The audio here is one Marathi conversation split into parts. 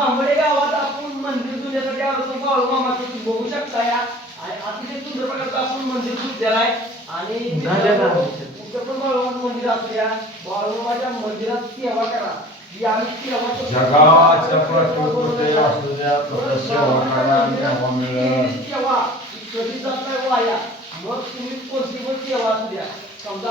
भांबळे गावात आपण मंदिर तुझ्यासाठी आलो तो बाळूमामाचं तुम्ही बघू शकता या. आणि अतिशय सुंदर प्रकारचं आपण मंदिर तुझ्याला आहे. आणि तुमचं पण बाळूमाचं मंदिर असू या बाळूमाच्या मंदिरात सेवा करा. ही आम्ही. जगाच्या प्रकृती असू द्या तसं सेवा करा न्यावा मिळेल सेवा ही कधी जात नाही वाया? मग तुम्ही कोणती पण सेवा असू द्या. समजा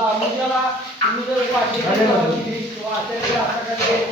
आम्हाला तुम्ही जर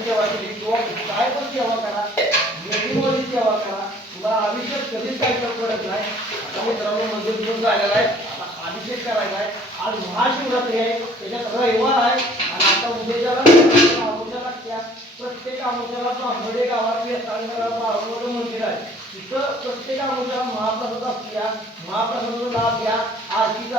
सेवा केली किंवा काय पण सेवा करा नेहमी सेवा करा तुम्हाला अभिषेक कधीच काही करत पडत नाही? आता मित्रांनो मंदिर घेऊन झालेला आहे. आता अभिषेक करायचा आहे. आज महाशिवरात्री आहे. त्याच्यात रविवार आहे. आणि आता उद्याच्याला अमावस्या लागत्या प्रत्येक अमावस्याला ब्राह्मणे गावात येताना मंदिर आहे. तिथं प्रत्येक अमावस्याला महाप्रसाद असल्या महाप्रसादाचा लाभ घ्या. आरतीचा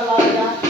लाभ घ्या.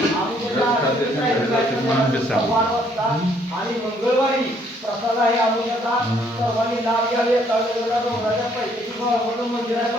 आणि मंगळवारी प्रसाद आहे अमावस्याचा सर्वांनी लाभ घ्यावे डोंगराच्या पैशाची ब्राह्मण मंदिर आहे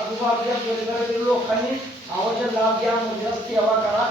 आजूबाजूच्या परिसरातील लोकांनी आवश्यक लाभ घ्या मंदिरात सेवा करा